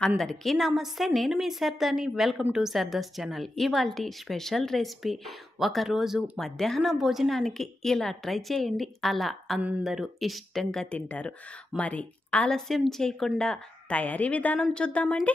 అందరికీ నమస్తే. నేను మీ సర్దాని. వెల్కమ్ టు సర్దాస్ ఛానల్ ఇవాల్టి స్పెషల్ రెసిపీ. ఒకరోజు మధ్యాహ్న భోజనానికి ఇలా ట్రై చేయండి. అలా అందరూ ఇష్టంగా తింటారు. మరి ఆలస్యం చేయకుండా తయారీ విధానం చూద్దామండి.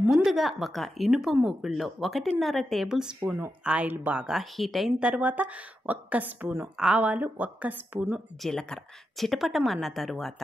ముందుగా ఒక ఇనుప మూకుల్లో ఒకటిన్నర టేబుల్ స్పూను ఆయిల్ బాగా హీట్ అయిన తర్వాత ఒక్క స్పూను ఆవాలు ఒక్క స్పూను జీలకర్ర. చిటపటం అన్న తరువాత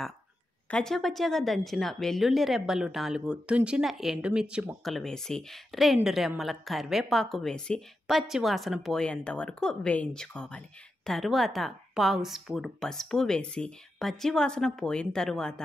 కచ్చపచ్చగా దంచిన వెల్లుల్లి రెబ్బలు నాలుగు తుంచిన ఎండుమిర్చి ముక్కలు వేసి రెండు రెమ్మల కరివేపాకు వేసి పచ్చివాసన పోయేంత వరకు వేయించుకోవాలి. తరువాత పావు స్పూన్ పసుపు వేసి పచ్చివాసన పోయిన తరువాత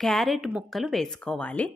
క్యారెట్ ముక్కలు వేసుకోవాలి.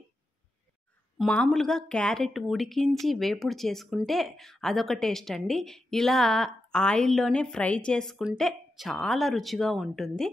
మామూలుగా క్యారెట్ ఉడికించి వేపుడు చేసుకుంటే అదొక టేస్ట్ అండి. ఇలా ఆయిల్లోనే ఫ్రై చేసుకుంటే చాలా రుచిగా ఉంటుంది.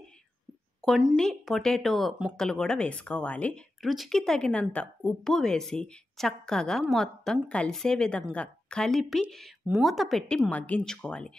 కొన్ని పొటాటో ముక్కలు కూడా వేసుకోవాలి. రుచికి తగినంత ఉప్పు వేసి చక్కగా మొత్తం కలిసే విధంగా కలిపి మూత పెట్టి మగ్గించుకోవాలి.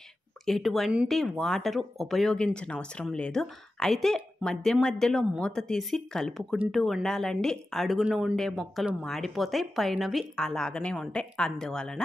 ఎటువంటి వాటరు ఉపయోగించిన అవసరం లేదు. అయితే మధ్య మధ్యలో మూత తీసి కలుపుకుంటూ ఉండాలండి. అడుగున ఉండే మొక్కలు మాడిపోతాయి. పైనవి అలాగనే ఉంటాయి. అందువలన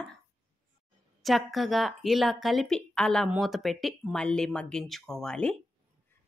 చక్కగా ఇలా కలిపి అలా మూత పెట్టి మళ్ళీ మగ్గించుకోవాలి.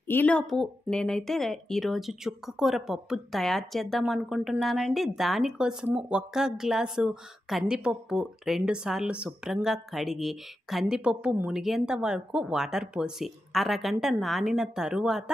ఈలోపు నేనైతే ఈరోజు చుక్కకూర పప్పు తయారు చేద్దాం అనుకుంటున్నానండి. దానికోసము ఒక్క గ్లాసు కందిపప్పు రెండుసార్లు శుభ్రంగా కడిగి కందిపప్పు మునిగేంత వరకు వాటర్ పోసి అరగంట నానిన తరువాత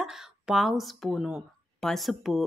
పావు స్పూను పసుపు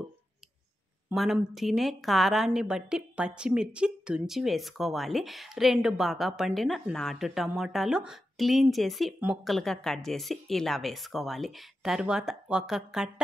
మనం తినే కారాన్ని బట్టి పచ్చిమిర్చి తుంచి వేసుకోవాలి. రెండు బాగా పండిన నాటు టమోటాలు క్లీన్ చేసి ముక్కలుగా కట్ చేసి ఇలా వేసుకోవాలి. తర్వాత ఒక కట్ట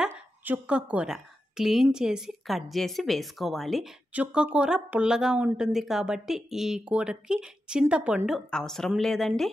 చుక్క కూర క్లీన్ చేసి కట్ చేసి వేసుకోవాలి. చుక్క కూర పుల్లగా ఉంటుంది కాబట్టి ఈ కూరకి చింతపండు అవసరం లేదండి.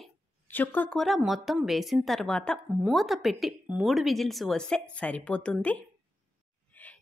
చుక్క కూర మొత్తం వేసిన తర్వాత మూత పెట్టి మూడు విజిల్స్ వస్తే సరిపోతుంది.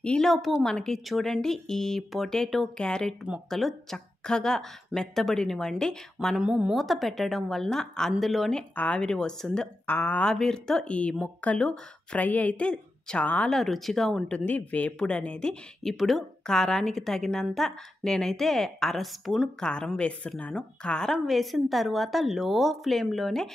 ఈలోపు మనకి చూడండి ఈ పొటాటో క్యారెట్ మొక్కలు చక్కగా మెత్తబడినవండి మనము మూత పెట్టడం వలన అందులోనే ఆవిరి వస్తుంది. ఆవిరితో ఈ మొక్కలు ఫ్రై అయితే చాలా రుచిగా ఉంటుంది వేపుడు అనేది. ఇప్పుడు కారానికి తగినంత నేనైతే అర స్పూను కారం వేస్తున్నాను. కారం వేసిన తర్వాత లో ఫ్లేమ్లోనే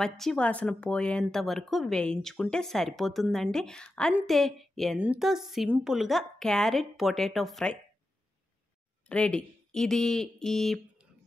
పచ్చి వాసన పోయేంత వరకు వేయించుకుంటే సరిపోతుందండి. అంతే ఎంతో సింపుల్గా క్యారెట్ పొటాటో ఫ్రై రెడీ. ఇది ఈ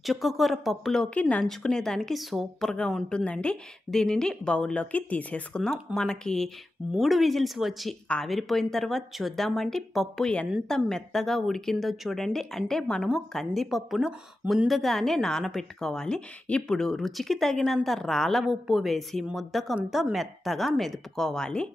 చుక్కకూర పప్పులోకి నంచుకునేదానికి సూపర్గా ఉంటుందండి. దీనిని బౌల్లోకి తీసేసుకుందాం. మనకి మూడు విజిల్స్ వచ్చి ఆవిరిపోయిన తర్వాత చూద్దామండి. పప్పు ఎంత మెత్తగా ఉడికిందో చూడండి. అంటే మనము కందిపప్పును ముందుగానే నానబెట్టుకోవాలి ఇప్పుడు రుచికి తగినంత రాళ్ళ ఉప్పు వేసి ముద్దకంతో మెత్తగా మెదుపుకోవాలి.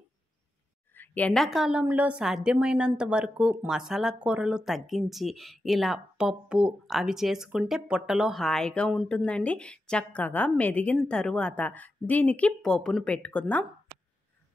ఎండాకాలంలో సాధ్యమైనంత వరకు మసాలా కూరలు తగ్గించి ఇలా పప్పు అవి చేసుకుంటే పొట్టలో హాయిగా ఉంటుందండి. చక్కగా మెదిగిన తరువాత దీనికి పోపును పెట్టుకుందాం.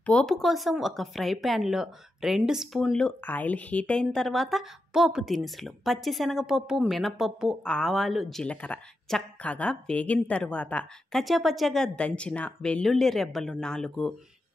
పోపు కోసం ఒక ఫ్రై ప్యాన్లో రెండు స్పూన్లు ఆయిల్ హీట్ అయిన తర్వాత పోపు దినుసులు పచ్చిశనగపప్పు మినపప్పు ఆవాలు జీలకర్ర చక్కగా వేగిన తర్వాత కచ్చాపచ్చగా దంచిన వెల్లుల్లి రెబ్బలు నాలుగు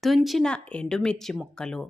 తుంచిన ఎండుమిర్చి ముక్కలు.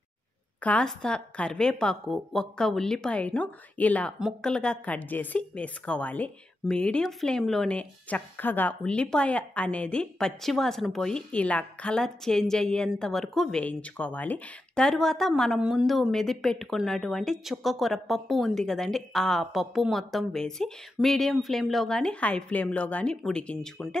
కాస్త కరివేపాకు ఒక్క ఉల్లిపాయను ఇలా ముక్కలుగా కట్ చేసి వేసుకోవాలి. మీడియం ఫ్లేమ్లోనే చక్కగా ఉల్లిపాయ అనేది పచ్చివాసన పోయి ఇలా కలర్ చేంజ్ అయ్యేంత వరకు వేయించుకోవాలి. తరువాత మనం ముందు మెదిపి పెట్టుకున్నటువంటి చుక్కకూర పప్పు ఉంది కదండి ఆ పప్పు మొత్తం వేసి మీడియం ఫ్లేమ్లో కానీ హై ఫ్లేమ్లో కానీ ఉడికించుకుంటే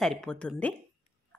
సరిపోతుంది.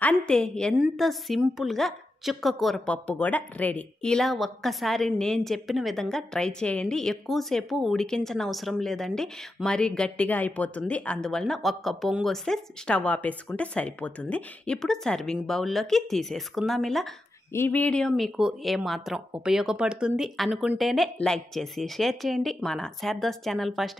అంతే ఎంత సింపుల్గా చుక్కకూర పప్పు కూడా రెడీ. ఇలా ఒక్కసారి నేను చెప్పిన విధంగా ట్రై చేయండి. ఎక్కువసేపు ఉడికించిన అవసరం లేదండి. మరీ గట్టిగా అయిపోతుంది. అందువలన ఒక్క పొంగు వస్తే స్టవ్ ఆపేసుకుంటే సరిపోతుంది. ఇప్పుడు సర్వింగ్ బౌల్లోకి తీసేసుకుందాం ఇలా. ఈ వీడియో మీకు ఏమాత్రం ఉపయోగపడుతుంది అనుకుంటేనే లైక్ చేసి షేర్ చేయండి. మన శారదాస్ ఛానల్ ఫస్ట్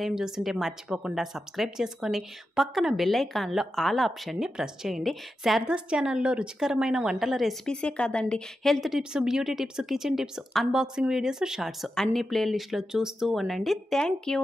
టైం చూస్తుంటే మర్చిపోకుండా సబ్స్క్రైబ్ చేసుకొని పక్కన బెల్లైకాన్లో ఆల్ ఆప్షన్ని ప్రెస్ చేయండి. శారదాస్ ఛానల్లో రుచికరమైన వంటల రెసిపీసే కాదండి. Health tips beauty tips kitchen tips unboxing videos shorts అన్ని ప్లేలిస్ట్లో చూస్తూ ఉండండి. Thank you.